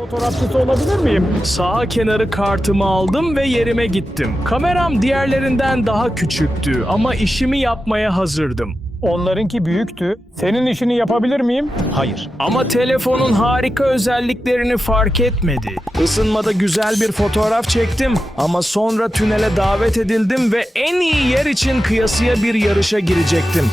Fotoğrafçısı olabilir miyim? Sağa kenarı kartımı aldım ve yerime gittim. Kameram diğerlerinden daha küçüktü ama işimi yapmaya hazırdım. Onlarınki büyüktü. Senin işini yapabilir miyim? Hayır. Ama telefonun harika özelliklerini fark etmedi. Isınmada güzel bir fotoğraf çektim ama sonra tünele davet edildim ve en iyi yer için kıyasıya bir yarışa girecektim.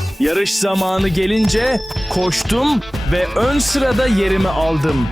Yarış zamanı gelince koştum ve ön sırada yerimi aldım.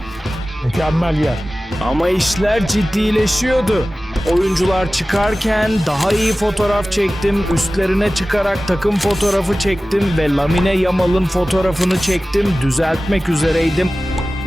Mükemmel yer. Ama işler ciddileşiyordu. Oyuncular çıkarken daha iyi fotoğraf çektim, üstlerine çıkarak takım fotoğrafı çektim ve Lamine Yamal'ın fotoğrafını çektim, düzeltmek üzereydim.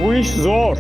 Bu iş zor.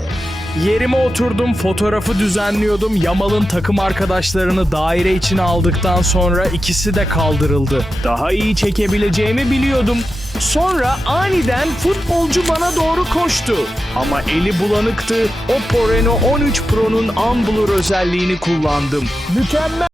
Yerime oturdum, fotoğrafı düzenliyordum. Yamal'ın takım arkadaşlarını daire içine aldıktan sonra ikisi de kaldırıldı. Daha iyi çekebileceğimi biliyordum. Sonra aniden futbolcu bana doğru koştu. Ama eli bulanıktı. Oppo Reno 13 Pro'nun Ambulur özelliğini kullandım. Mükemmel.